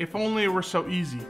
If only it were so easy.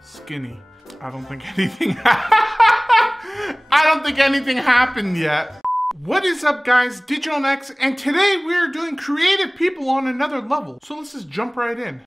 Skinny. I don't think anything I don't think anything happened yet. What is up guys, Digital Nex, and today we're doing creative people on another level. So let's just jump right in.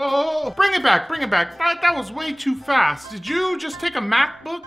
Whoa, bring it back, bring it back. That, that was way too fast. Did you just take a MacBook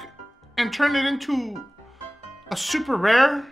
and turn it into a super rare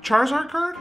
Charizard card?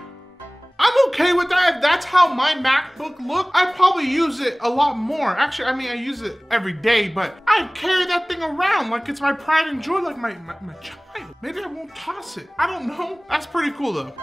I'm okay with that. That's how my MacBook look, I probably use it a lot more. Actually, I mean, I use it every day, but I carry that thing around like it's my pride and joy, like my, my, my child. Maybe I won't toss it. I don't know. That's pretty cool though.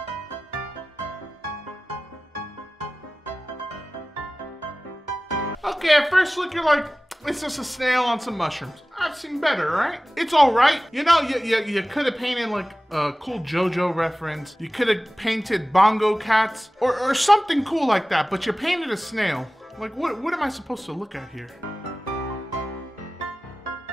Okay, at first look, you're like, it's just a snail on some mushrooms. I've seen better, right? It's all right. You know, you, you, you could have painted like a cool JoJo reference. You could have painted bongo cats or, or something cool like that, but you painted a snail. Like, what, what am I supposed to look at here?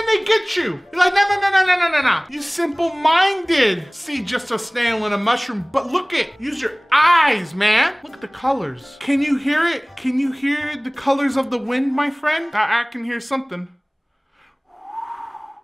Then they get you. You're like, no, no, no, no, no, no, no, no. You simple-minded. See just a snail and a mushroom, but look it. Use your eyes, man. Look at the colors. Can you hear it? Can you hear the colors of the wind, my friend? I, I can hear something.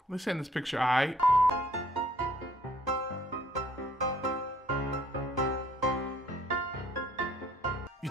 Let's send this picture eye. you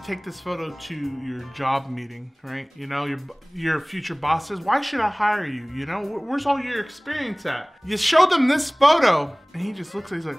take this photo to your job meeting, right? You know, your your future boss says, "Why should I hire you?" You know, where's all your experience at? You show them this photo, and he just looks. at He's like,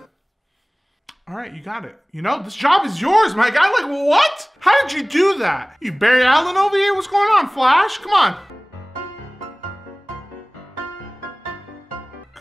"All right, you got it. You know, this job is yours, my guy." Like, what? How did you do that? You Barry Allen over here? What's going on, Flash? Come on.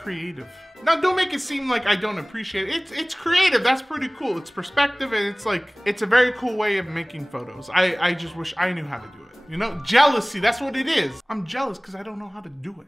Creative. Now, don't make it seem like I don't appreciate it. It's it's creative. That's pretty cool. It's perspective, and it's like it's a very cool way of making photos. I I just wish I knew how to do it. You know, jealousy. That's what it is. I'm jealous because I don't know how to do it.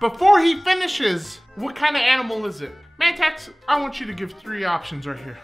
Before he finishes, what kind of animal is it? Mantax, I want you to give three options right here.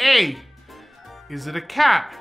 A, is it a cat?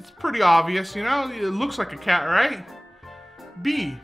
It's pretty obvious, you know? It looks like a cat, right? B,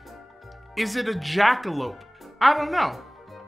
is it a jackalope? I don't know.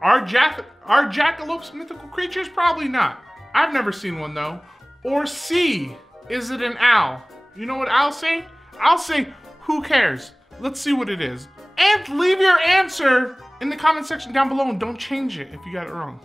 Are, jack are jackalopes mythical creatures? Probably not. I've never seen one though. Or C, is it an owl? You know what I'll say? I'll say, who cares? Let's see what it is. And leave your answer in the comment section down below and don't change it if you got it wrong.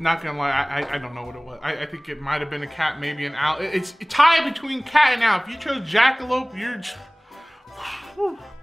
Not gonna lie, I, I, I don't know what it was. I, I think it might have been a cat, maybe an owl. It's a tie between cat and owl. If you chose jackalope, you're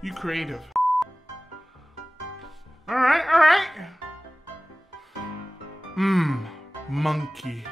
you creative. All right, all right. Mmm, monkey.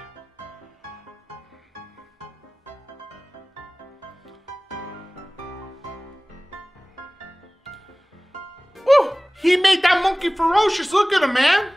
He made that monkey ferocious. Look at him, man.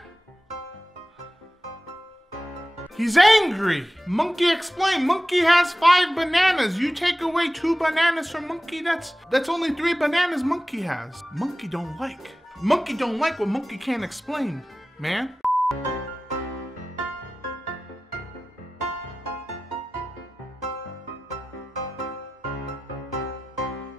He's angry. Monkey explain. Monkey has five bananas. You take away two bananas from Monkey, that's that's only three bananas Monkey has. Monkey don't like. Monkey don't like what Monkey can't explain, man.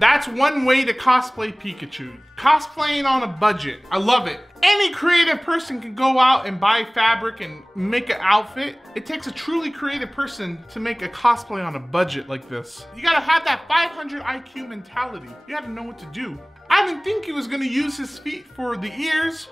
That's one way to cosplay Pikachu. Cosplaying on a budget. I love it. Any creative person can go out and buy fabric and make an outfit. It takes a truly creative person to make a cosplay on a budget like this. You gotta have that 500 IQ mentality. You gotta know what to do. I didn't think he was gonna use his feet for the ears.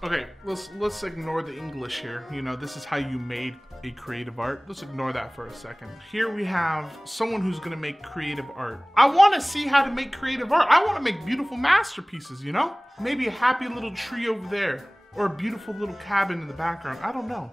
Okay, let's let's ignore the English here. You know, this is how you made a creative art. Let's ignore that for a second. Here we have someone who's gonna make creative art. I wanna see how to make creative art. I wanna make beautiful masterpieces, you know? Maybe a happy little tree over there or a beautiful little cabin in the background. I don't know.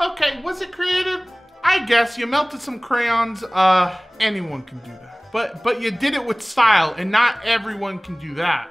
okay, was it creative? I guess you melted some crayons. Uh, anyone can do that. But but you did it with style, and not everyone can do that.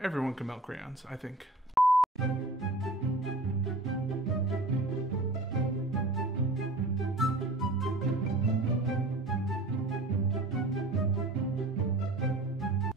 Everyone can melt crayons, I think.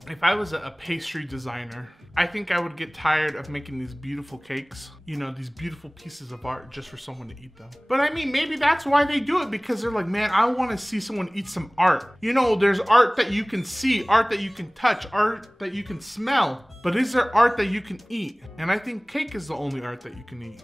If I was a pastry designer, I think I would get tired of making these beautiful cakes, you know, these beautiful pieces of art just for someone to eat them. But I mean, maybe that's why they do it because they're like, man, I want to see someone eat some art. You know, there's art that you can see, art that you can touch, art that you can smell. But is there art that you can eat? And I think cake is the only art that you can eat.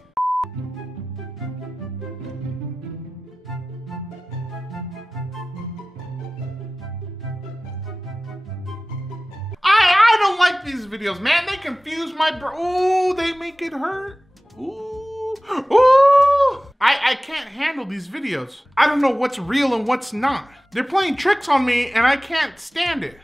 These videos, man. They confuse my bro. Ooh, they make it hurt. Ooh, ooh. I, I can't handle these videos. I don't know what's real and what's not. They're playing tricks on me and I can't stand it.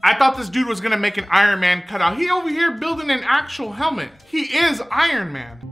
I thought this dude was gonna make an Iron Man cutout. He over here building an actual helmet. He is Iron Man.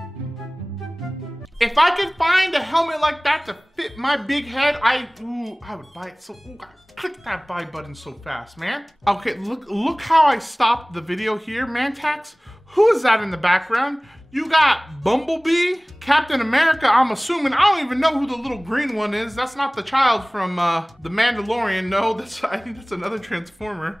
If I could find a helmet like that to fit my big head, I ooh, I would buy it. So ooh, I click that buy button so fast, man. Okay, look look how I stopped the video here, Mantax. Who is that in the background? You got Bumblebee, Captain America, I'm assuming. I don't even know who the little green one is. That's not the child from uh, The Mandalorian. No, that's I think that's another Transformer.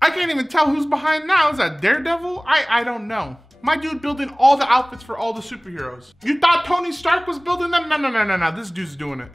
I can't even tell who's behind now. Is that Daredevil? I, I don't know. My dude building all the outfits for all the superheroes. You thought Tony Stark was building them? No, no, no, no, no. This dude's doing it.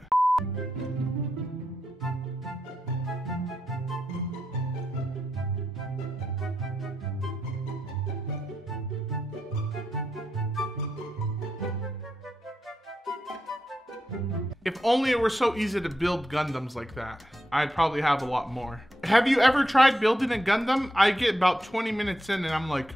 If only it were so easy to build Gundams like that. I'd probably have a lot more. Have you ever tried building a Gundam? I get about 20 minutes in and I'm like,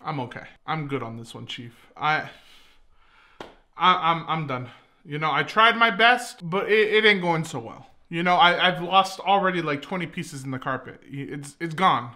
I'm okay. I'm good on this one, Chief. I, I am I'm, I'm done. You know, I tried my best, but it, it ain't going so well. You know, I, I've lost already like 20 pieces in the carpet. It's, it's gone.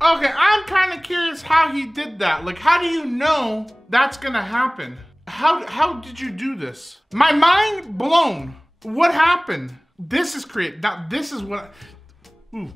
Okay, I'm kind of curious how he did that. Like, how do you know that's gonna happen? How, how did you do this? My mind blown. What happened? This is create. Now, this is what. Ooh,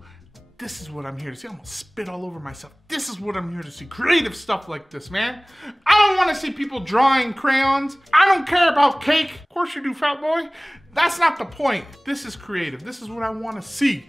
this is what I'm here to see. I'm gonna spit all over myself. This is what I'm here to see. Creative stuff like this, man. I don't want to see people drawing crayons. I don't care about cake. Of course you do, fat boy. That's not the point. This is creative. This is what I want to see.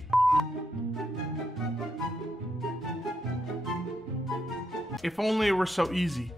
If only it were so easy.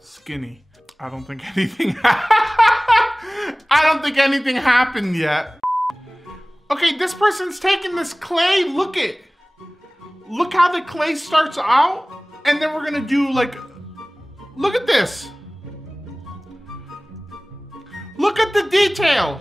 Skinny. I don't think anything I don't think anything happened yet. Okay, this person's taking this clay. Look it. Look how the clay starts out. And then we're gonna do like, look at this. Look at the detail.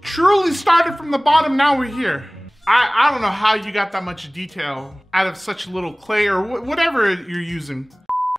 Truly started from the bottom, now we're here. I, I don't know how you got that much detail out of such little clay or wh whatever you're using.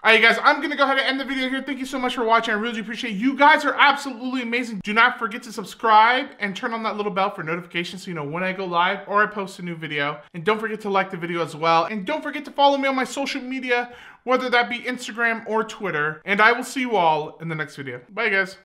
All right, guys, I'm gonna go ahead and end the video here. Thank you so much for watching. I really appreciate it. You guys are absolutely amazing. Do not forget to subscribe and turn on that little bell for notifications so you know when I go live or I post a new video. And don't forget to like the video as well. And don't forget to follow me on my social media, whether that be Instagram or Twitter. And I will see you all in the next video. Bye, guys.